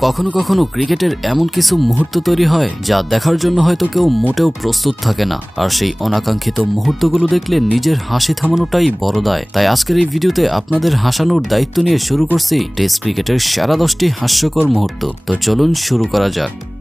কখনো কখনো ক্রিকেটের এমন কিছু মুহূর্ত তৈরি হয় যা দেখার জন্য হয়তো কেউ মোটেও প্রস্তুত থাকে না। আর সেই অনাকাঙ্ক্ষিত মুহূর্তগুলো দেখলে নিজের হাসি থামানোটাই বড় দায়। তাই আজকের এই ভিডিওতে আপনাদের হাসানোর দায়িত্ব নিয়ে শুরু করছি টেস্ট ক্রিকেটের সেরা দশটি হাস্যকর মুহূর্ত। তো চলুন শুরু করা যাক।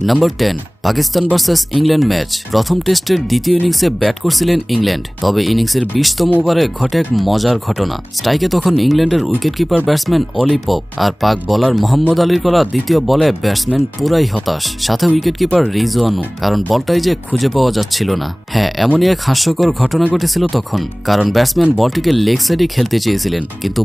Number ten Pakistan versus England match প্রথম টেস্টের দ্বিতীয় ইনিংসে ব্যাট করছিলেন ইংল্যান্ড তবে ইনিংসের বিশতম ওভারে ঘটে এক মজার ঘটনা। স্ট্রাইকে তখন ইংল্যান্ডের উইকেটকিপার ব্যাটসম্যান অলি পপ আর পাক বলার মোহাম্মদ আলীর করা দ্বিতীয় বলে ব্যাটসম্যান পুরাই হতাশ। সাথে উইকেটকিপার রিজওয়ানু কারণ বলটাই যে খুঁজে পাওয়া যাচ্ছিল না। হ্যাঁ এমনই এক হাস্যকর ঘটনা ঘটেছিল তখন। কারণ ব্যাটসম্যান বলটিকে লেগ সাইডে খেলতে চেয়েছিলেন। কিন্তু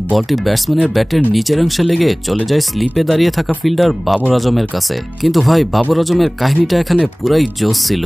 বলটি ব্যাটসম্যানের ব্যাটের নিচের অংশে লেগে চলে যায় স্লিপে দাঁড়িয়ে থাকা ফিল্ডার বাবর আজমের কাছে। কিন্তু ভাই, বাবর আজমের কাহিনীটা এখানে পুরাই জোশ ছিল।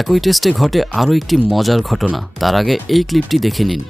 একই টেস্টে ঘটে আরও একটি মজার ঘটনা। তার আগে এই ক্লিপটি দেখে নিন।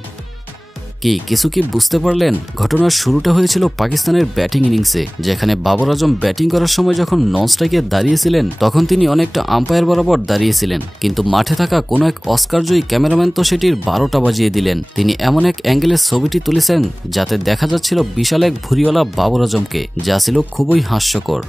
কি কিছু কি বুঝতে পারলেন? ঘটনার শুরুটা হয়েছিল পাকিস্তানের ব্যাটিং ইনিংসে, যেখানে বাবর আজম ব্যাটিং করার সময় যখন নন স্ট্রাইকে দাঁড়িয়েছিলেন, তখন তিনি অনেকটা আম্পায়ার বরাবর দাঁড়িয়েছিলেন। কিন্তু মাঠে থাকা কোনো এক অস্কারজয়ী ক্যামেরাম্যান তো সেটির বারোটা বাজিয়ে দিলেন। তিনি এমন এক অ্যাঙ্গেলের ছবিটি তুলেছেন, যাতে দেখা যাচ্ছিল বিশাল এক ভুরিওয়ালা বাবর আজমকে, যা ছিল খুবই হাস্যকর।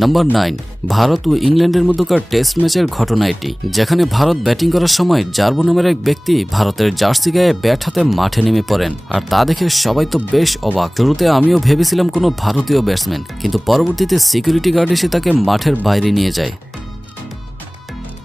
নাম্বার নাইন ভারত ও ইংল্যান্ডের মধ্যকার টেস্ট ম্যাচের ঘটনা এটি, যেখানে ভারত ব্যাটিং করার সময় জার্বো নামের এক ব্যক্তি ভারতের জার্সি গায়ে ব্যাট হাতে মাঠে নেমে পড়েন, আর তা দেখে সবাই তো বেশ অবাক। শুরুতে আমিও ভেবেছিলাম কোনো ভারতীয় ব্যাটসম্যান কিন্তু পরবর্তীতে সিকিউরিটি গার্ড এসে তাকে মাঠের বাইরে নিয়ে যায়।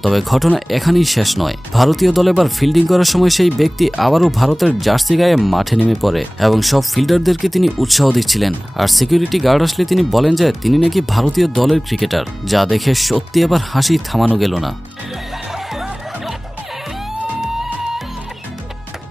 তবে ঘটনা এখানেই শেষ নয়। ভারতীয় দল এবার ফিল্ডিং করার সময় সেই ব্যক্তি আবারও ভারতের জার্সি গায়ে মাঠে নেমে পড়ে এবং সব ফিল্ডারদেরকে তিনি উৎসাহ দিচ্ছিলেন। আর সিকিউরিটি গার্ড আসলে তিনি বলেন যে তিনি নাকি ভারতীয় দলের ক্রিকেটার যা দেখে সত্যি এবার হাসি থামানো গেল না।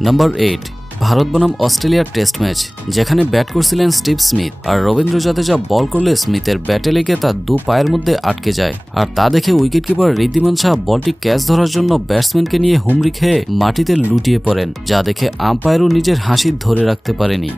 নাম্বার এইট ভারত বনাম অস্ট্রেলিয়ার টেস্ট ম্যাচ, যেখানে ব্যাট করছিলেন স্টিভ স্মিথ। আর রবীন্দ্র জাদেজা বল করলে স্মিথের ব্যাটে লেগে তার দু পায়ের মধ্যে আটকে যায়। আর তা দেখে উইকেটকিপার ঋদ্ধিমান শাহ বলটি ক্যাচ ধরার জন্য ব্যাটসম্যানকে নিয়ে হুমড়ি খেয়ে মাটিতে লুটিয়ে পড়েন, যা দেখে আম্পায়ারও নিজের হাসি ধরে রাখতে পারেনি।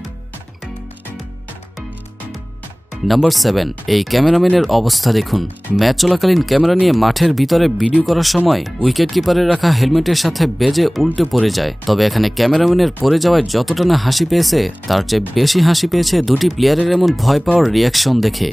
নাম্বার সেভেন এই ক্যামেরাম্যানের অবস্থা দেখুন। ম্যাচ চলাকালীন ক্যামেরা নিয়ে মাঠের ভিতরে ভিডিও করার সময় উইকেট কিপারের রাখা হেলমেটের সাথে বেজে উল্টে পড়ে যায়। তবে এখানে ক্যামেরাম্যানের পড়ে যাওয়ায় যতটা না হাসি পেয়েছে, তার চেয়ে বেশি হাসি পেয়েছে দুটি প্লেয়ারের এমন ভয় পাওয়ার রিয়াকশন দেখে।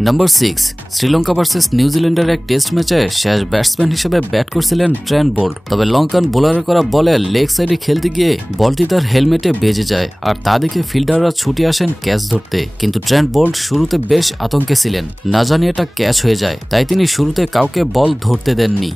নাম্বার সিক্স শ্রীলঙ্কা ভার্সেস নিউজিল্যান্ডের এক টেস্ট ম্যাচে শেষ ব্যাটসম্যান হিসেবে ব্যাট করছিলেন ট্রেন্ট বোল্ট তবে লঙ্কান বোলারের করা বলে লেগ সাইডে খেলতে গিয়ে বলটি তার হেলমেটে বেজে যায় আর তা দেখে ফিল্ডাররা ছুটে আসেন ক্যাচ ধরতে। কিন্তু ট্রেন্ট বোল্ট শুরুতে বেশ আতঙ্কে ছিলেন। না জানি এটা ক্যাচ হয়ে যায়, তাই তিনি শুরুতে কাউকে বল ধরতে দেননি।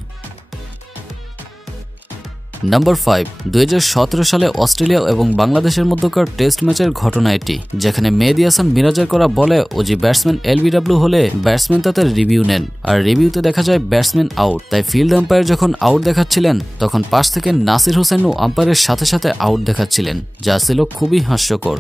নাম্বার ফাইভ দুই হাজার সতেরো সালে অস্ট্রেলিয়া এবং বাংলাদেশের মধ্যকার টেস্ট ম্যাচের ঘটনা এটি, যেখানে মেহেদি হাসান মিরাজের করা বলে ওজি ব্যাটসম্যান এলবিডব্লিউ হলে ব্যাটসম্যান তাদের রিভিউ নেন। আর রিভিউতে দেখা যায় ব্যাটসম্যান আউট। তাই ফিল্ড আম্পায়ার যখন আউট দেখাচ্ছিলেন, তখন পাশ থেকে নাসির হোসেনও আম্পায়ারের সাথে সাথে আউট দেখাচ্ছিলেন, যা ছিল খুবই হাস্যকর।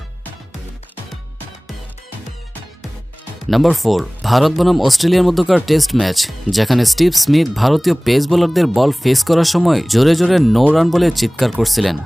নাম্বার ফোর ভারত বনাম অস্ট্রেলিয়ার মধ্যকার টেস্ট ম্যাচ যেখানে স্টিভ স্মিথ ভারতীয় পেস বোলারদের বল ফেস করার সময় জোরে জোরে নো রান বলে চিৎকার করছিলেন।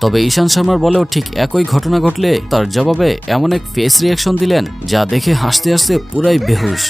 তবে ঈশান শর্মার বলেও ঠিক একই ঘটনা ঘটলে তার জবাবে এমন এক ফেস রিয়াকশন দিলেন, যা দেখে হাসতে হাসতে পুরাই বেহুশ।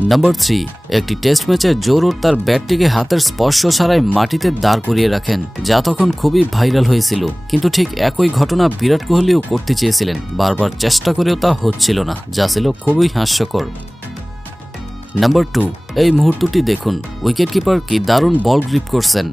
নাম্বার থ্রি একটি টেস্ট ম্যাচে জোরুর তার ব্যাটটিকে হাতের স্পর্শ ছাড়াই মাটিতে দাঁড় করিয়ে রাখেন, যা তখন খুবই ভাইরাল হয়েছিল। কিন্তু ঠিক একই ঘটনা বিরাট কোহলিও করতে চেয়েছিলেন। বারবার চেষ্টা করেও তা হচ্ছিল না, যা ছিল খুবই হাস্যকর। নাম্বার টু এই মুহূর্তটি দেখুন উইকেটকিপার কি দারুণ বল গ্রিপ করছেন।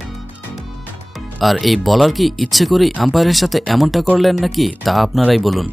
আর এই বলার কি ইচ্ছে করেই আম্পায়ারের সাথে এমনটা করলেন নাকি, তা আপনারাই বলুন।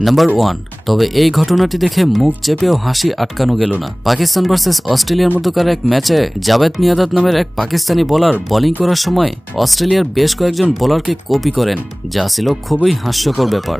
নাম্বার ওয়ান তবে এই ঘটনাটি দেখে মুখ চেপেও হাসি আটকানো গেল না। পাকিস্তান ভার্সেস অস্ট্রেলিয়ার মধ্যকার এক ম্যাচে জাভেদ মিয়াদাত নামের এক পাকিস্তানি বোলার বোলিং করার সময় অস্ট্রেলিয়ার বেশ কয়েকজন বোলারকে কপি করেন, যা ছিল খুবই হাস্যকর ব্যাপার।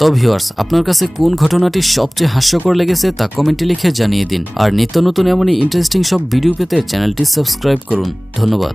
তো ভিউয়ার্স, আপনার কাছে কোন ঘটনাটি সবচেয়ে হাস্যকর লেগেছে তা কমেন্টে লিখে জানিয়ে দিন। আর নিত্য নতুন এমনই ইন্টারেস্টিং সব ভিডিও পেতে চ্যানেলটি সাবস্ক্রাইব করুন। ধন্যবাদ।